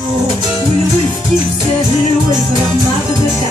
والولف كيف سهل والفرق ما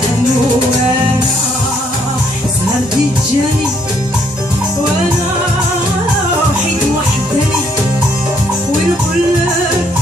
عنه وأنا سهرتي جاني وأنا وحيد وحداني ونقول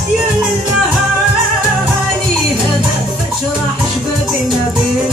يا للهاني هذا فاش شبابي ما بين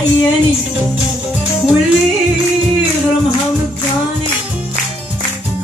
عياني واللي غرمها مكاني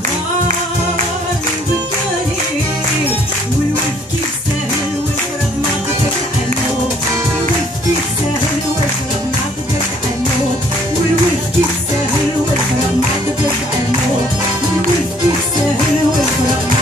غالي مكاني والولف سهل واشرب ما قدرت عنه والولف كيف سهل واشرب ما قدرت عنه والولف كيف سهل واشرب ما قدرت عنه والولف سهل واشرب